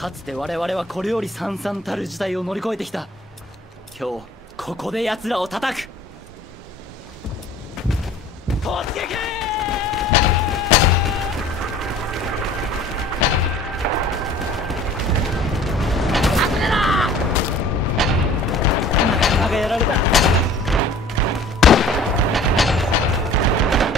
かつて我々はこれより惨々たる事態を乗り越えてきた。今日ここで奴らを叩く。突撃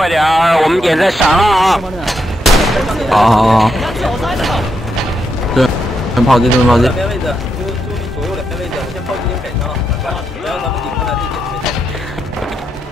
快点我们点在闪了啊！好好好。对，先炮击，先炮击。两边位置，注注意左右两边位置，先炮击先给上，快，不要咱们顶上来这点。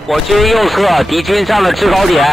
我军右侧敌军占了制高点，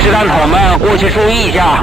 掷弹筒们过去注意一下。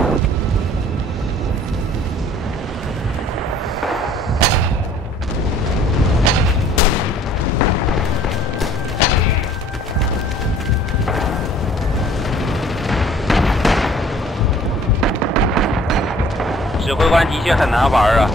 确很难玩啊！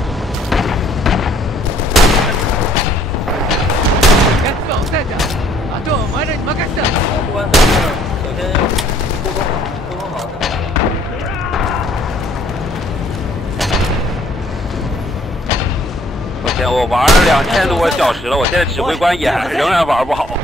我天，我玩了两千多个小时了，我现在指挥官也仍然玩不好。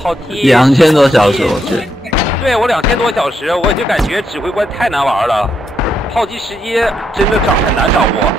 好踢两千多小时，我去。对我两千多小时，我就感觉指挥官太难玩了。炮击时机真的掌很难掌握。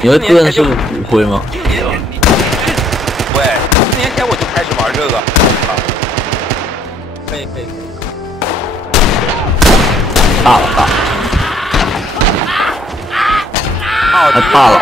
你会自认是骨灰吗？喂，四年前我就开始玩这个。可以可以可以。大了大。太怕了。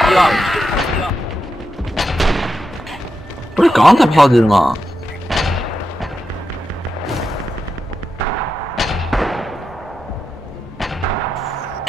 不是刚才炮击的吗？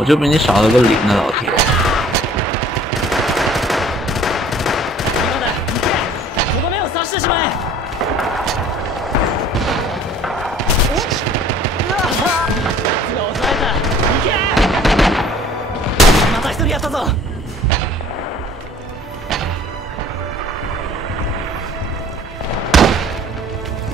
我就比你少了个零呢，老铁。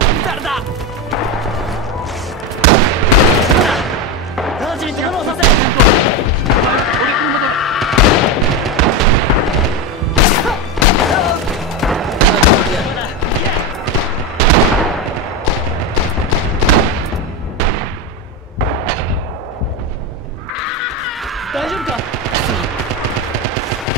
小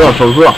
射手射，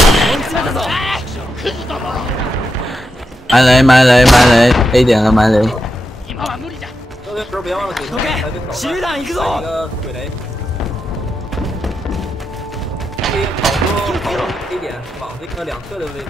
埋雷埋雷埋雷，A 点了埋雷。这个时候别忘了给他来个扫手榴弹行くぞ一个鬼雷。可以跑出跑出 A 点，往这个两侧的位位置，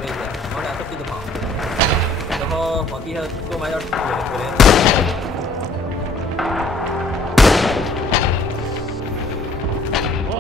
往两侧地图跑，然后往地下多埋点鬼鬼雷。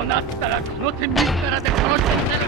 うなったらこの天秤からで殺してみせる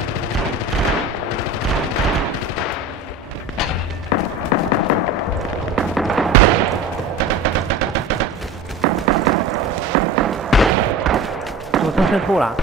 我出胜负了。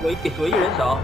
左一左一人少，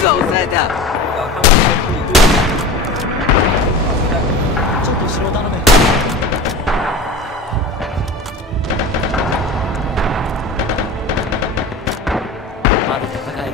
走在的 ちょっと後ろ頼めまだ戦える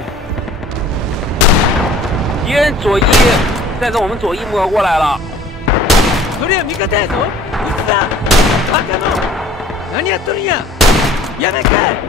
敌人左一再从我们左一摸过来了，そりゃ味方やぞうつだバカの何やっとるんややめんかい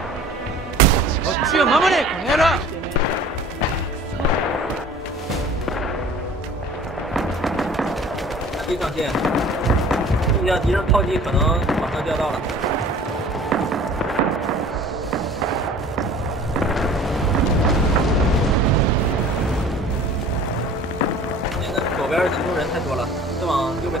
那个左边集中人太多了，再往右边。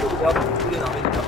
右边副队长位置上。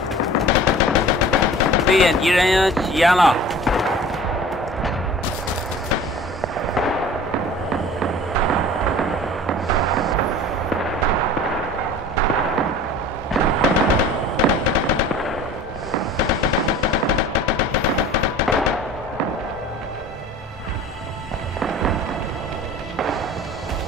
对眼敌人起烟了。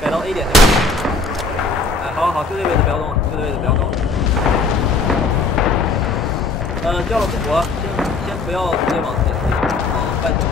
改到 A 点。哎，好好好，就这位置不要动，就这位置不要动。呃，掉了复活，先先不要直接往前，往外走。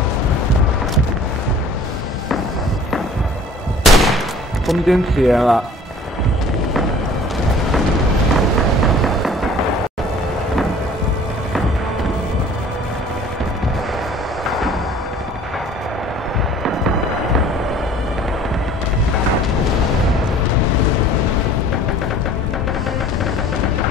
中间起来了。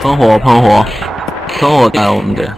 喷火喷火喷火带我们队。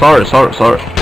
sorry, sorry, sorry.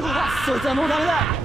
Wow.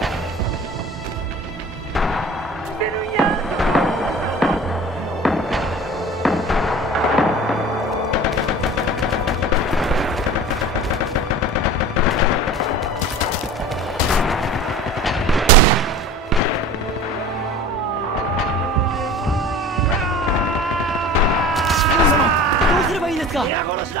すか？皆殺しだ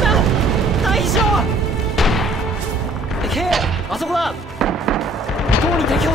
だ大将！あそこだ！に敵砲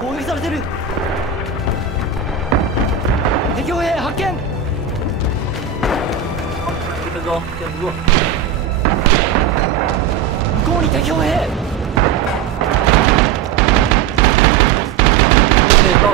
攻撃されてる！敵発見！向こうに敵砲兵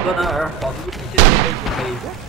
对，道格南尔，保持机器人可以。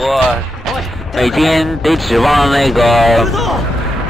我おい美军得指望那来个るぞ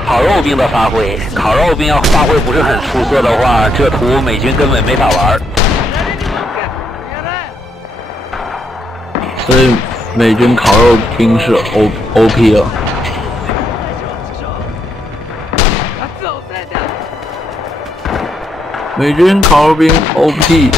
烤肉兵的发挥，烤肉兵要发挥不是很出色的话，这图美军根本没法玩。所以美军烤肉兵是 O O P 了。夏を抑えた美军烤肉兵 O P。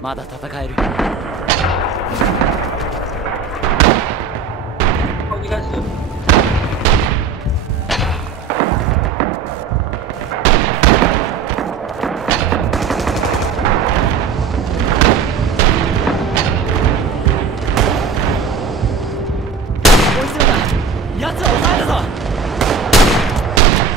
まだ戦える。お願いします。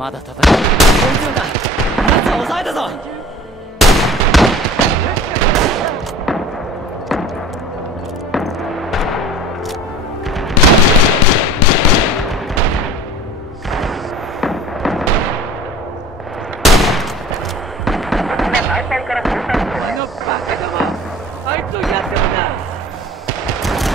まだ戦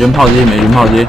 军炮击，美军炮击。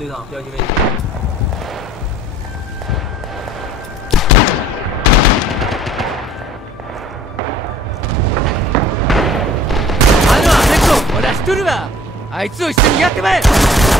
队长标记位置。あいつを一緒にやってまえ。